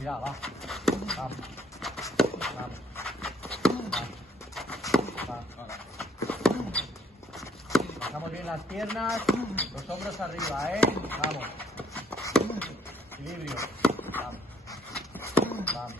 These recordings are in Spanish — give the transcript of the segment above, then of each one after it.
cuidado, va. Vamos. Vamos. Va. Bajamos bien las piernas, los hombros arriba, ¿eh? Vamos. Equilibrio. Vamos. Vamos.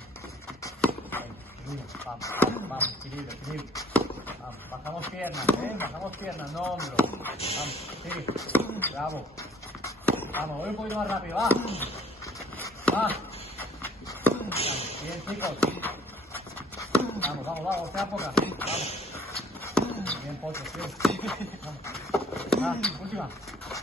Equilibrio. Vamos, vamos, vamos. Equilibrio, equilibrio. Vamos. Bajamos piernas, ¿eh? Bajamos piernas, no hombros. Vamos. Sí. Bravo. Vamos, voy un poquito más rápido. Va. Chicos. Vamos, vamos, vamos, queda poca. Bien, Pocho, bien. Vamos. Va, última.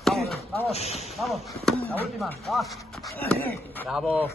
Vamos, vamos, vamos. La última, va. Bravo.